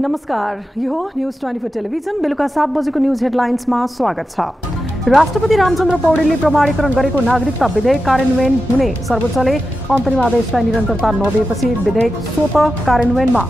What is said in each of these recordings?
नमस्कार यो हो न्युज ट्वेन्टी फोर टेलिभिजन बेलुका सात बजेको न्युज हेडलाइन्समा स्वागत छ। राष्ट्रपति रामचन्द्र पौडेलले प्रमाणीकरण गरेको नागरिकता विधेयक कार्यान्वयन हुने सर्वोच्चले अन्तरिम आदेशलाई निरन्तरता नदिएपछि विधेयक स्वत कार्यान्वयनमा।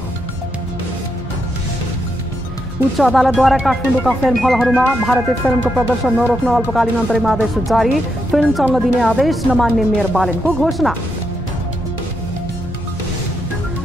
उच्च अदालतद्वारा काठमाडौँका फिल्म हलहरूमा भारतीय फिल्मको प्रदर्शन नरोक्न अल्पकालीन अन्तरिम आदेश जारी फिल्म चल्न दिने आदेश नमान्ने मेयर बालेनको घोषणा।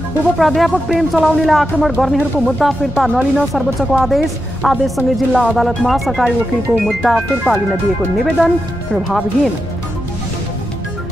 उप प्राध्यापक प्रेम चलाउनेलाई आक्रमण गर्नेहरूको मुद्दा फिर्ता नलिन सर्वोच्चको आदेश। आदेशसँगै जिल्ला अदालतमा सरकारी वकिलको मुद्दा फिर्ता लिन दिएको निवेदन प्रभावहीन।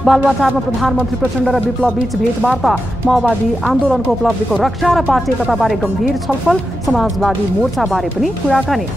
बालुवाटारमा प्रधानमन्त्री प्रचण्ड र विप्लव बीच भेटवार्ता माओवादी आन्दोलनको उपलब्धिको रक्षा र पार्टी एकताबारे गम्भीर छलफल समाजवादी मोर्चाबारे पनि कुराकानी।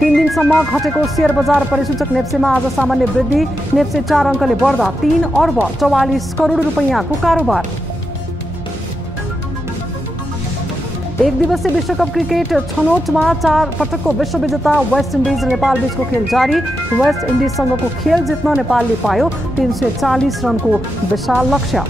तीन दिनसम्म घटेको सेयर बजार परिसूचक नेप्सेमा आज सामान्य वृद्धि। नेप्से चार अङ्कले बढ्दा तीन अर्ब चौवालिस करोड रुपियाँको कारोबार। एक दिवसीय विश्वकप क्रिकेट छनौटमा चार पटकको विश्व विजेता वेस्ट इन्डिज नेपाल बीचको खेल जारी। वेस्ट इन्डिजसँगको खेल जित्न नेपालले पायो तिन सय चालिस रनको विशाल लक्ष्य।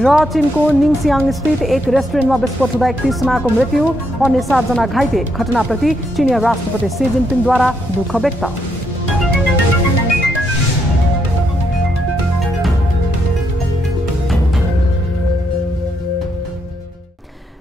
र चिनको निङसियाङ स्थित एक रेस्टुरेन्टमा विस्फोट हुँदा एकतिसजनाको मृत्यु अन्य सातजना घाइते। घटनाप्रति चिनिया राष्ट्रपति सी जिनपिङद्वारा दुःख व्यक्त।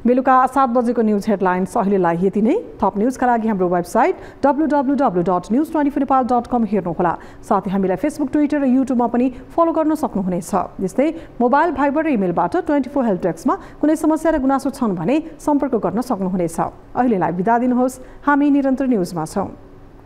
बेलुका सात बजेको न्युज हेडलाइन्स अहिलेलाई यति नै। थप न्युजका लागि हाम्रो website W W W dot news twenty four Nepal dot com हेर्नुहोला। साथै हामीलाई फेसबुक ट्विटर र युट्युबमा पनि फलो गर्न सक्नुहुनेछ। यस्तै मोबाइल भाइबर र इमेलबाट ट्वेन्टी फोर हेल्प डेस्कमा कुनै समस्या र गुनासो छन् भने सम्पर्क गर्न सक्नुहुनेछ। अहिलेलाई बिदा दिनुहोस्। हामी निरन्तर न्युजमा छौँ।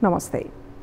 नमस्ते।